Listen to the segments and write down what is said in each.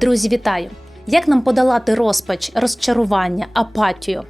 Друзі, вітаю! Як нам подолати розпач, розчарування, апатію?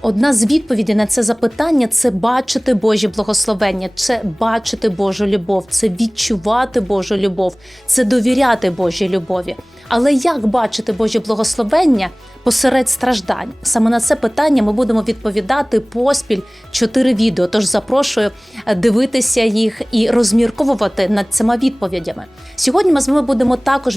Одна з відповідей на це запитання це бачити Божі благословення, це бачити Божу любов, це відчувати Божу любов, це довіряти Божій любові. Але як бачити Божі благословення посеред страждань? Саме на це питання ми будемо відповідати поспіль чотири відео. Тож запрошую е, дивитися їх і розмірковувати над цими відповідями. Сьогодні ми з вами будемо також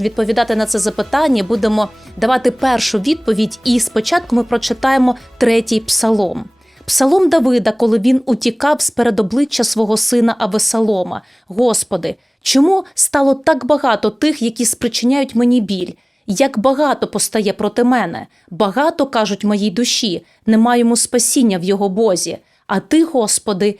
відповідати на це запитання. Будемо давати першу відповідь. І спочатку ми прочитаємо третій псалом. Псалом Давида, коли він утікав з перед обличчя свого сина Авесалома. Господи, чому стало так багато тих, які спричиняють мені біль? Як багато постає проти мене, багато кажуть моїй душі, нема йому спасіння в його бозі. А ти, Господи,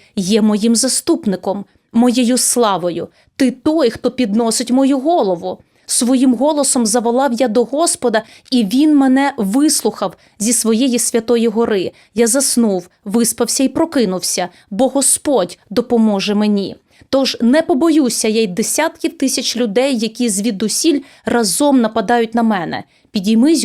є моїм заступником, моєю славою. Ти той, хто підносить мою голову. Своїм голосом заволав я до Господа, і він мене вислухав зі своєї святої гори. Я заснув, виспався і прокинувся, бо Господь допоможе мені. Тож не побоюся я й десятків тисяч людей, які звідусіль разом нападають на мене. Підіймись,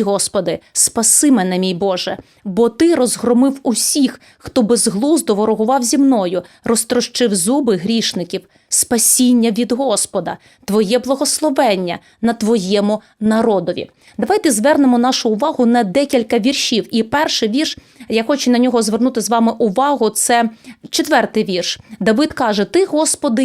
Господи, спаси мене, мій Боже, бо ти розгромив усіх, хто безглуздо ворогував зі мною, розтрощив зуби грішників, спасіння від Господа, Твоє благословення на Твоєму народові. Давайте звернемо нашу увагу на декілька віршів. І перший вірш, я хочу на нього звернути з вами увагу. Це четвертий вірш. Давид каже: Ти, Господи,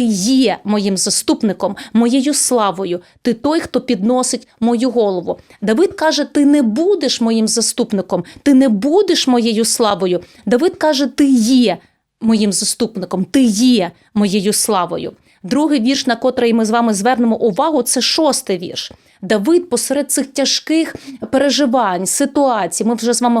є моїм заступником, моєю славою. Ти той, хто підносить мою голову. Давид каже: Ти не будеш моїм заступником, ти не будеш моєю славою. Давид каже: Ти є моїм заступником, ти є моєю славою. Другий вірш, на котрий ми з вами звернемо увагу, це шостий вірш. Давид посеред цих тяжких переживань, ситуацій. Ми вже з вами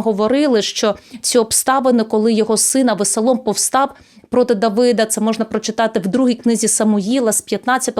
говорили, що ці обставини, коли його син веселом повстав проти Давида, це можна прочитати в другій книзі Самуїла з 15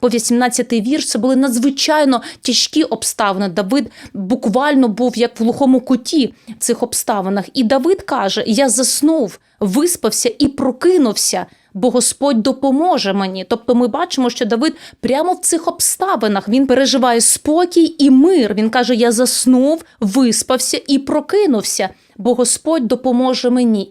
по 18 вірш. Це були надзвичайно тяжкі обставини. Давид буквально був як в глухому куті в цих обставинах. І Давид каже: Я заснув, виспався і прокинувся бо Господь допоможе мені. Тобто, ми бачимо, що Давид прямо в цих обставинах він переживає спокій і мир. Він каже: Я заснув, виспався і прокинувся, бо Господь допоможе мені.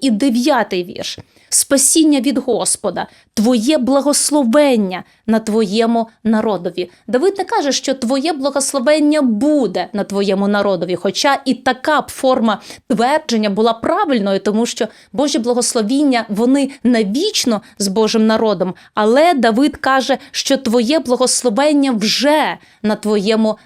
І дев'ятий вірш. Спасіння від Господа, Твоє благословення на Твоєму народові. Давид не каже, що Твоє благословення буде на Твоєму народові. Хоча і така б форма твердження була правильною, тому що Божі благословіння вони навічно з Божим народом. Але Давид каже, що Твоє благословення вже на Твоєму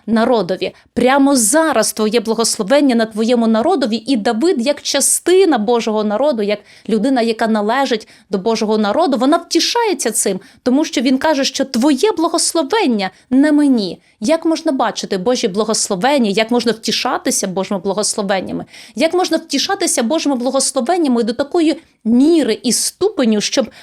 народові. Прямо зараз Твоє благословення на Твоєму народові, і Давид, як частина Божого народу, як людина, яка належить до Божого народу, вона втішається цим, тому що він каже, що Твоє благословення на мені. Як можна бачити Божі благословення, як можна втішатися Божими благословеннями, як можна втішатися Божими благословеннями до такої міри і ступеню, щоб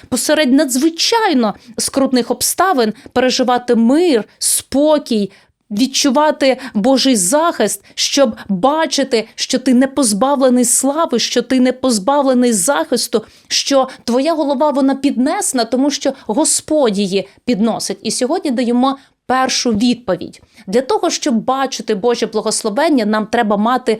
посеред надзвичайно скрутних обставин переживати мир, спокій. Відчувати Божий захист, щоб бачити, що ти не позбавлений слави, що ти не позбавлений захисту, що твоя голова вона піднесена, тому що Господь її підносить. І сьогодні даємо першу відповідь. Для того, щоб бачити Боже благословення, нам треба мати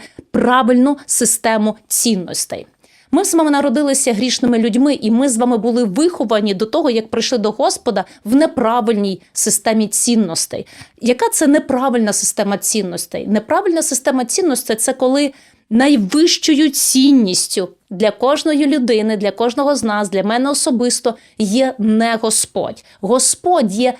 правильну систему цінностей. Ми з вами народилися грішними людьми, і ми з вами були виховані до того, як прийшли до Господа в неправильній системі цінностей. Яка це неправильна система цінностей? Неправильна система цінностей це коли найвищою цінністю для кожної людини, для кожного з нас, для мене особисто є не Господь. Господь є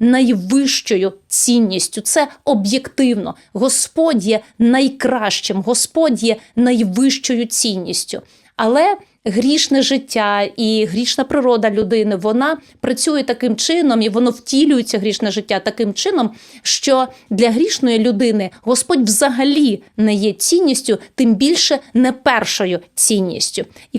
найвищою цінністю. Це об'єктивно. Господь є найкращим, Господь є найвищою цінністю. Але грішне життя і грішна природа людини вона працює таким чином, і воно втілюється грішне життя таким чином, що для грішної людини Господь взагалі не є цінністю, тим більше не першою цінністю. І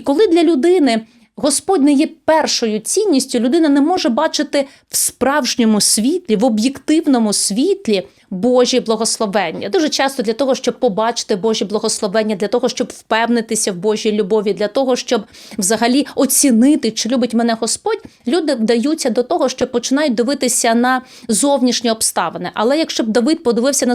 коли для людини Господь не є першою цінністю, людина не може бачити в справжньому світлі, в об'єктивному світлі Божі благословення. Дуже часто для того, щоб побачити Божі благословення, для того, щоб впевнитися в Божій любові, для того, щоб взагалі оцінити, чи любить мене Господь, люди вдаються до того, що починають дивитися на зовнішні обставини. Але якщо б Давид подивився на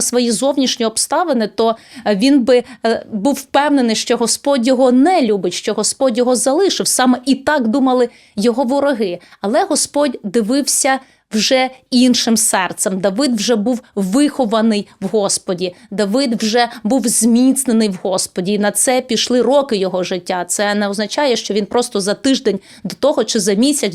свої зовнішні обставини, то е, він би е, був впевнений, що Господь його не любить, що Господь його залишив. Саме і так думали його вороги. Але Господь дивився вже іншим серцем. Давид вже був вихований в Господі. Давид вже був зміцнений в Господі. І на це пішли роки його життя. Це не означає, що він просто за тиждень до того чи за місяць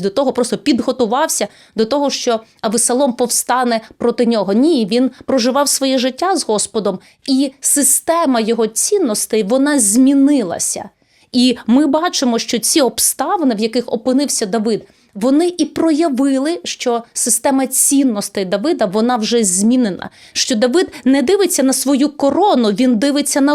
до того просто підготувався до того, що Авесалом повстане проти нього. Ні, він проживав своє життя з Господом, і система його цінностей вона змінилася. І ми бачимо, що ці обставини, в яких опинився Давид, вони і проявили, що система цінностей Давида вона вже змінена. Що Давид не дивиться на свою корону, він дивиться на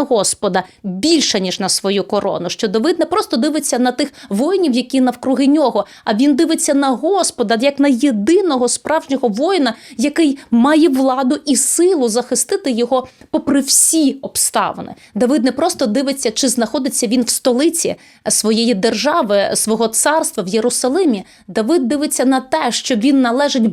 Господа більше ніж на свою корону. Що Давид не просто дивиться на тих воїнів, які навкруги нього, а він дивиться на Господа як на єдиного справжнього воїна, який має владу і силу захистити його попри всі обставини. Давид не просто дивиться, чи знаходиться він в столиці своєї держави, свого царства в Єрусалимі. Давид дивиться на те, що він належить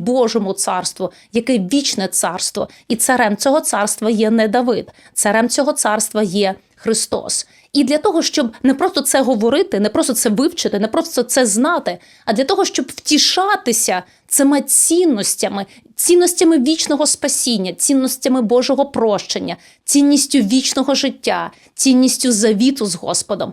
Божому царству, яке вічне царство, і царем цього царства є не Давид, царем цього царства є Христос. І для того, щоб не просто це говорити, не просто це вивчити, не просто це знати, а для того, щоб втішатися цими цінностями, цінностями вічного спасіння, цінностями Божого прощення, цінністю вічного життя, цінністю завіту з Господом,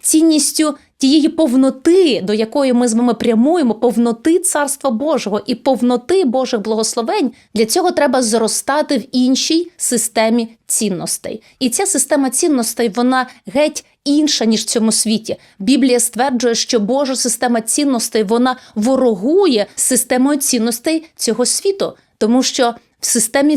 цінністю тієї повноти, до якої ми з вами прямуємо, повноти Царства Божого і повноти Божих благословень. Для цього треба зростати в іншій системі цінностей. І ця система цінностей вона геть інша ніж в цьому світі. Біблія стверджує, що Божа система цінностей вона ворогує системою цінностей цього світу, тому що в системі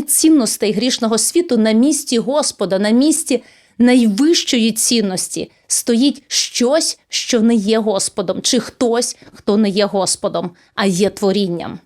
цінностей грішного світу на місці Господа, на місці найвищої цінності стоїть щось, що не є Господом, чи хтось, хто не є Господом, а є творінням.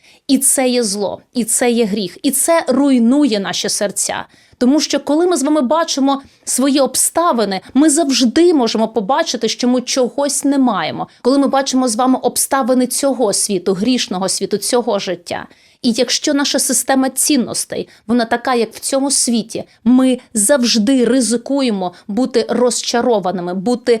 І це є зло, і це є гріх, і це руйнує наші серця. Тому що коли ми з вами бачимо свої обставини, ми завжди можемо побачити, що ми чогось не маємо. Коли ми бачимо з вами обставини цього світу, грішного світу, цього життя. І якщо наша система цінностей, вона така, як в цьому світі, ми завжди ризикуємо бути розчарованими, бути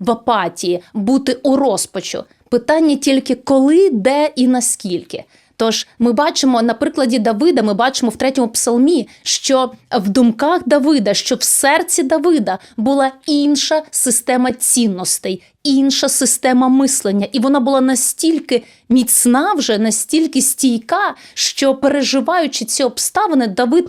в апатії, бути у розпачу. Питання тільки коли, де і наскільки. Тож ми бачимо на прикладі Давида, ми бачимо в третьому псалмі, що в думках Давида, що в серці Давида була інша система цінностей, інша система мислення, і вона була настільки міцна, вже настільки стійка, що переживаючи ці обставини, Давид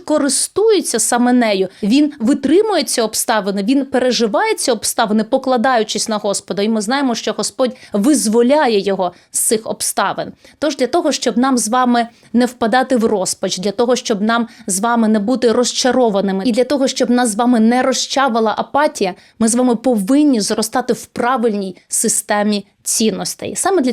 користується саме нею. Він витримує ці обставини, він переживає ці обставини, покладаючись на Господа. І ми знаємо, що Господь визволяє його з цих обставин. Тож для того, щоб нам з вами не впадати в розпач, для того, щоб нам з вами не бути розчарованими, і для того, щоб нас з вами не розчавила апатія, ми з вами повинні зростати в правильній системі цінностей. Саме для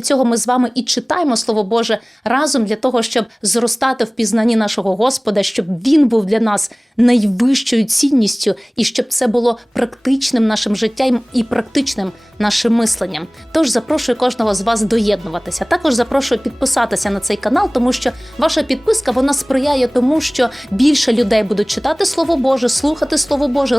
цього ми з вами і читаємо Слово Боже разом для того, щоб зростати в пізнанні нашого Господа, щоб він був для нас найвищою цінністю, і щоб це було практичним нашим життям і практичним нашим мисленням. Тож запрошую кожного з вас доєднуватися. Також запрошую підписатися на цей канал, тому що ваша підписка вона сприяє тому, що більше людей будуть читати Слово Боже, слухати Слово Боже,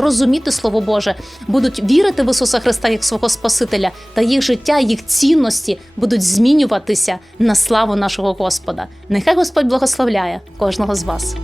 розуміти Слово Боже, будуть вірити в Ісуса Христа як свого Спасителя, та їх життя, їх цінності будуть змінюватися на славу нашого Господа. Нехай Господь благословляє кожного з вас.